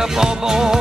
a bubble.